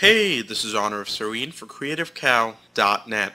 Hey, this is Aanarav Sareen for CreativeCow.net.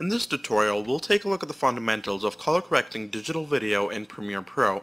In this tutorial, we'll take a look at the fundamentals of color correcting digital video in Premiere Pro.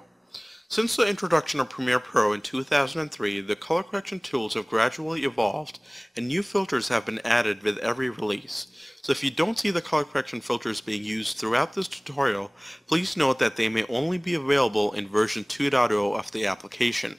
Since the introduction of Premiere Pro in 2003, the color correction tools have gradually evolved and new filters have been added with every release. So if you don't see the color correction filters being used throughout this tutorial, please note that they may only be available in version 2.0 of the application.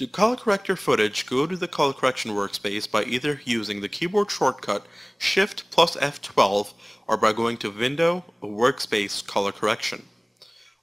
To color correct your footage, go to the color correction workspace by either using the keyboard shortcut Shift plus F12 or by going to Window, Workspace, Color Correction.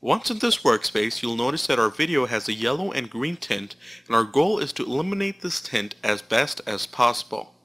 Once in this workspace, you'll notice that our video has a yellow and green tint and our goal is to eliminate this tint as best as possible.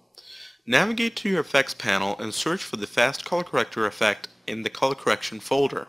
Navigate to your effects panel and search for the Fast Color Corrector effect in the Color Correction folder.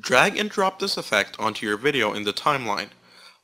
Drag and drop this effect onto your video in the timeline.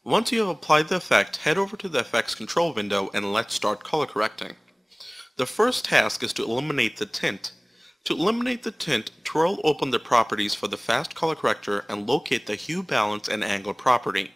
Once you have applied the effect, head over to the effects control window and let's start color correcting. The first task is to eliminate the tint. To eliminate the tint, twirl open the properties for the fast color corrector and locate the hue balance and angle property.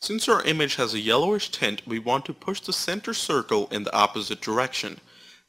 Since our image has a yellowish tint, we want to push the center circle in the opposite direction,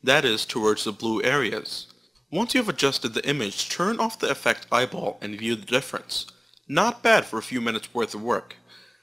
that is towards the blue areas. Once you have adjusted the image, turn off the effect eyeball and view the difference. Not bad for a few minutes worth of work.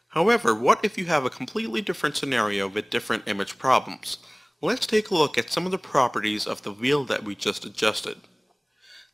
However, what if you have a completely different scenario with different image problems? Let's take a look at some of the properties of the wheel that we just adjusted.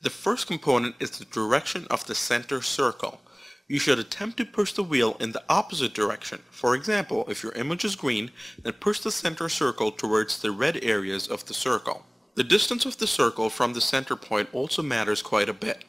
The first component is the direction of the center circle. You should attempt to push the wheel in the opposite direction. For example, if your image is green, then push the center circle towards the red areas of the circle. The distance of the circle from the center point also matters quite a bit.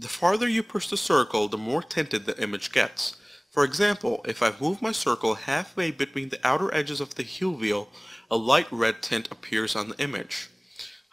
The farther you push the circle, the more tinted the image gets. For example, if I move my circle halfway between the outer edges of the hue wheel, a light red tint appears on the image.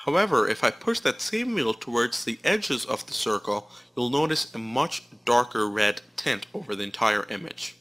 However, if I push that same wheel towards the edges of the circle, you'll notice a much darker red tint over the entire image.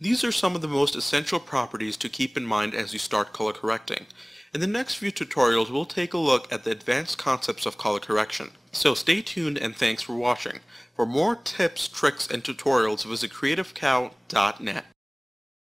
These are some of the most essential properties to keep in mind as you start color correcting. In the next few tutorials, we'll take a look at the advanced concepts of color correction. So stay tuned and thanks for watching. For more tips, tricks, and tutorials, visit CreativeCow.net.